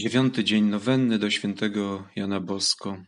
Dziewiąty dzień nowenny do świętego Jana Bosko.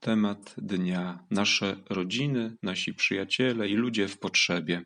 Temat dnia: nasze rodziny, nasi przyjaciele i ludzie w potrzebie.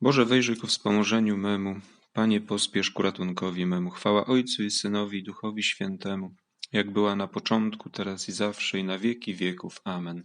Boże, wejrzyj ku wspomożeniu memu. Panie, pospiesz ku ratunkowi memu. Chwała Ojcu i Synowi i Duchowi Świętemu, jak była na początku, teraz i zawsze i na wieki wieków. Amen.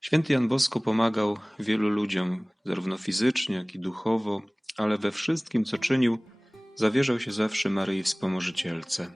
Święty Jan Bosko pomagał wielu ludziom, zarówno fizycznie, jak i duchowo, ale we wszystkim, co czynił, zawierzał się zawsze Maryi Wspomożycielce.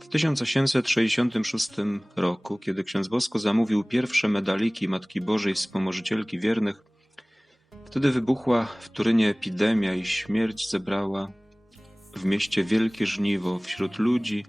W 1866 roku, kiedy ksiądz Bosko zamówił pierwsze medaliki Matki Bożej Wspomożycielki Wiernych, wtedy wybuchła w Turynie epidemia i śmierć zebrała w mieście wielkie żniwo wśród ludzi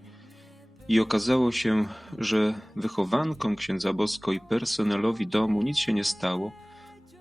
i okazało się, że wychowankom księdza Bosko i personelowi domu nic się nie stało,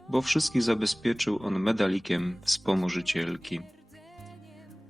bo wszystkich zabezpieczył on medalikiem wspomożycielki.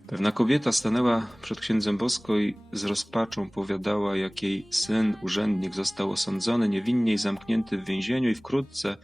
Pewna kobieta stanęła przed księdzem Bosko i z rozpaczą powiadała, jak jej syn, urzędnik, został osądzony niewinnie i zamknięty w więzieniu i wkrótce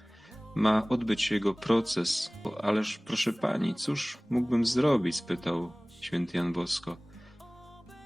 ma odbyć się jego proces. Ależ proszę pani, cóż mógłbym zrobić? spytał święty Jan Bosko.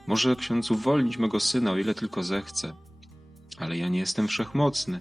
Może ksiądz uwolnić mego syna, o ile tylko zechce. Ale ja nie jestem wszechmocny.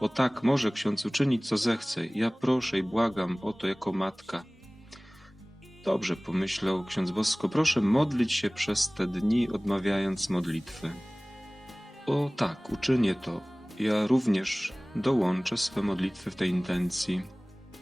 O tak, może ksiądz uczynić, co zechce. Ja proszę i błagam o to jako matka. Dobrze, pomyślał ksiądz Bosko, proszę modlić się przez te dni, odmawiając modlitwy. O tak, uczynię to. Ja również dołączę swe modlitwy w tej intencji.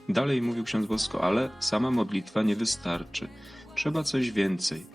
Dalej mówił ksiądz Bosko, ale sama modlitwa nie wystarczy. Trzeba coś więcej.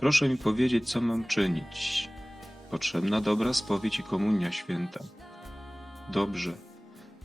Proszę mi powiedzieć, co mam czynić. Potrzebna dobra spowiedź i komunia święta. Dobrze.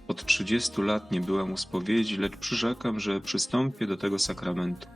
Od trzydziestu lat nie byłam u spowiedzi, lecz przyrzekam, że przystąpię do tego sakramentu.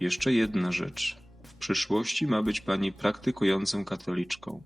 Jeszcze jedna rzecz. W przyszłości ma być pani praktykującą katoliczką.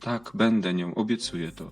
Tak, będę nią, obiecuję to.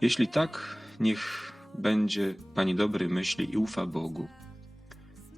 Jeśli tak, niech będzie pani dobrej myśli i ufa Bogu.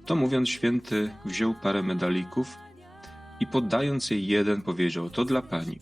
To mówiąc, święty wziął parę medalików i poddając jej jeden powiedział: To dla pani.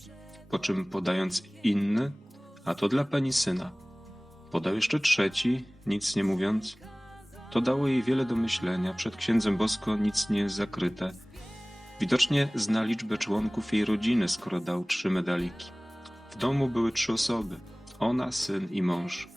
Po czym podając inny, a to dla pani syna. Podał jeszcze trzeci, nic nie mówiąc, to dało jej wiele do myślenia. Przed księdzem Bosko nic nie jest zakryte. Widocznie zna liczbę członków jej rodziny, skoro dał trzy medaliki. W domu były trzy osoby: ona, syn i mąż.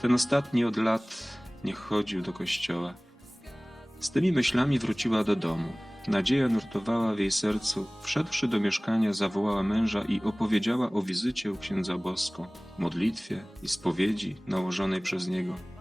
Ten ostatni od lat nie chodził do kościoła. Z tymi myślami wróciła do domu. Nadzieja nurtowała w jej sercu. Wszedłszy do mieszkania, zawołała męża i opowiedziała o wizycie u księdza Bosko, modlitwie i spowiedzi nałożonej przez niego.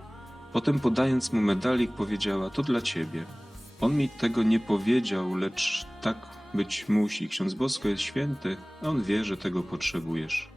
Potem podając mu medalik powiedziała, to dla ciebie. On mi tego nie powiedział, lecz tak być musi. Ksiądz Bosko jest święty, on wie, że tego potrzebujesz.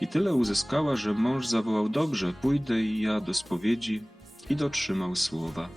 I tyle uzyskała, że mąż zawołał dobrze, pójdę i ja do spowiedzi i dotrzymał słowa.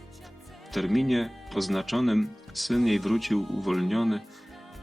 W terminie oznaczonym syn jej wrócił uwolniony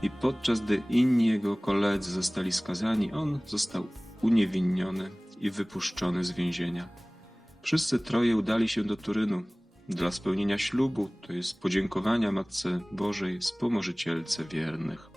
i podczas gdy inni jego koledzy zostali skazani, on został uniewinniony i wypuszczony z więzienia. Wszyscy troje udali się do Turynu dla spełnienia ślubu, to jest podziękowania Matce Bożej, wspomożycielce wiernych.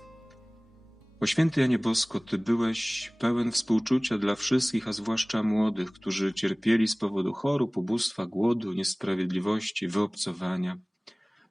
O święty Janie Bosko, Ty byłeś pełen współczucia dla wszystkich, a zwłaszcza młodych, którzy cierpieli z powodu chorób, ubóstwa, głodu, niesprawiedliwości, wyobcowania.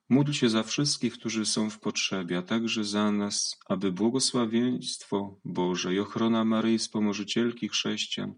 Módl się za wszystkich, którzy są w potrzebie, a także za nas, aby błogosławieństwo Boże i ochrona Maryi Wspomożycielki chrześcijan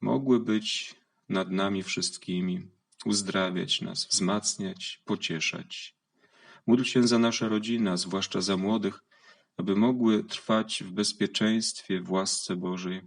mogły być nad nami wszystkimi, uzdrawiać nas, wzmacniać, pocieszać. Módl się za nasze rodziny, a zwłaszcza za młodych, aby mogły trwać w bezpieczeństwie w łasce Bożej.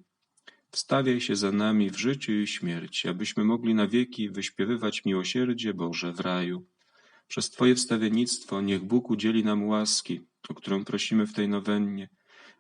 Wstawiaj się za nami w życiu i śmierci, abyśmy mogli na wieki wyśpiewywać miłosierdzie Boże w raju. Przez Twoje wstawiennictwo niech Bóg udzieli nam łaski, o którą prosimy w tej nowennie,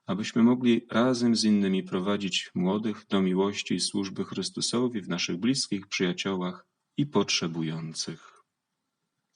abyśmy mogli razem z innymi prowadzić młodych do miłości i służby Chrystusowi w naszych bliskich przyjaciołach i potrzebujących.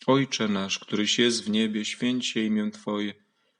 Ojcze nasz, któryś jest w niebie, święć się imię Twoje,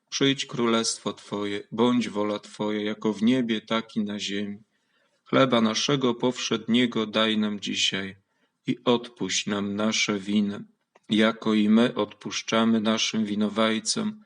przyjdź królestwo Twoje, bądź wola Twoja, jako w niebie, tak i na ziemi. Chleba naszego powszedniego daj nam dzisiaj i odpuść nam nasze winy, jako i my odpuszczamy naszym winowajcom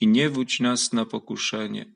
i nie wódź nas na pokuszenie,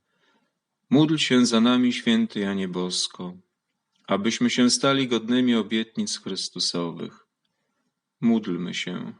Módl się za nami, święty Janie Bosko, abyśmy się stali godnymi obietnic Chrystusowych. Módlmy się.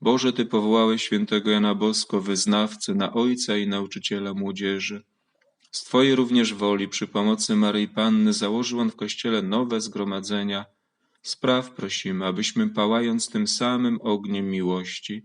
Boże, Ty powołałeś świętego Jana Bosko, wyznawcę na ojca i nauczyciela młodzieży. Z Twojej również woli, przy pomocy Maryi Panny, założył on w Kościele nowe zgromadzenia. Spraw prosimy, abyśmy pałając tym samym ogniem miłości,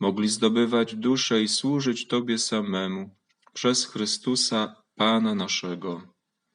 mogli zdobywać duszę i służyć Tobie samemu, przez Chrystusa, Pana naszego.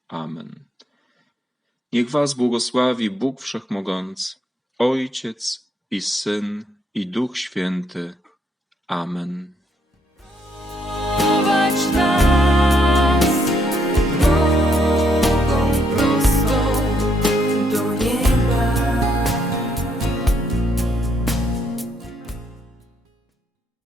Amen. Niech Was błogosławi Bóg Wszechmogący, Ojciec i Syn i Duch Święty. Amen.